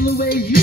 feel the way you